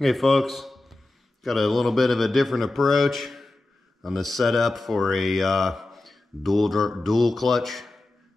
Hey folks, got a little bit of a different approach on the setup for a uh, dual dual clutch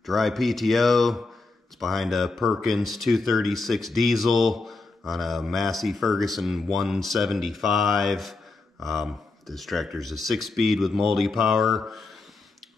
dry PTO. It's behind a Perkins 236 diesel on a Massey Ferguson 175. Um, this tractor's a six speed with multi power,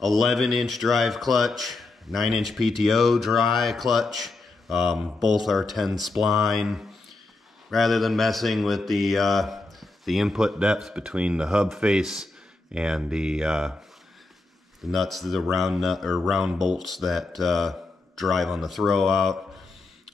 11 inch drive clutch, 9 inch PTO dry clutch. Um, both are 10 spline rather than messing with the uh, the input depth between the hub face and the, uh, the nuts, the round nut or round bolts that uh, drive on the throw out.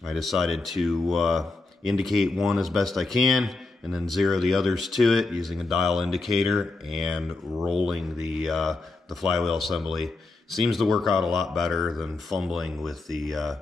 I decided to uh, indicate one as best I can and then zero the others to it using a dial indicator and rolling the uh, the flywheel assembly. Seems to work out a lot better than fumbling with the uh,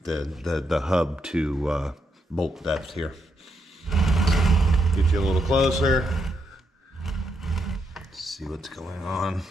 the, the the hub to bolt depth here. Get you a little closer. See what's going on.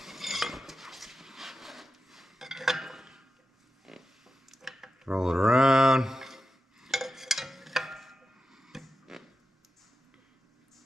Roll it around.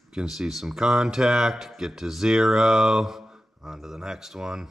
You can see some contact, get to zero, on to the next one.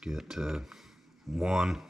Get to one.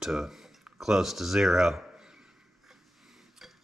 to close to zero.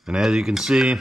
And as you can see, you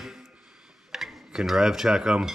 can rev check them.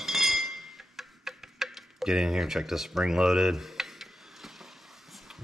Get in here, check the spring loaded,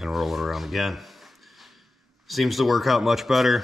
and roll it around again. Seems to work out much better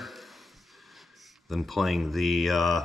than playing the uh,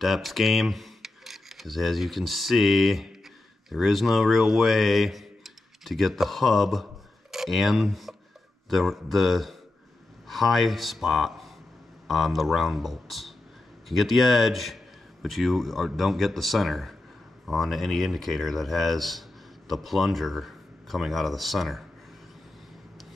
depth game. Because as you can see, there is no real way to get the hub and the, the high spot on the round bolts. You can get the edge, but you are, don't get the center on any indicator that has the plunger coming out of the center.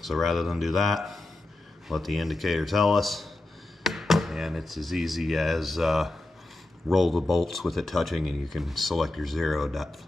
So rather than do that, let the indicator tell us it's as easy as uh, roll the bolts with it touching and you can select your zero depth.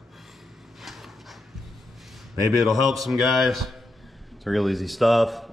Maybe it'll help some guys. It's real easy stuff.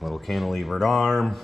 Little cantilevered arm,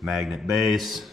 magnet base,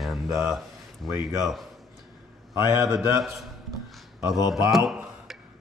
and uh, away you go. I have a depth of about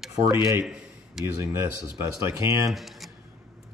48 using this as best I can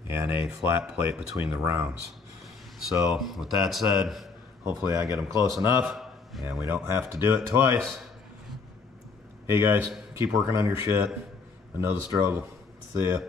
and a flat plate between the rounds. So with that said, Hopefully I get them close enough and we don't have to do it twice. Hey guys, keep working on your shit. I know the struggle. See ya.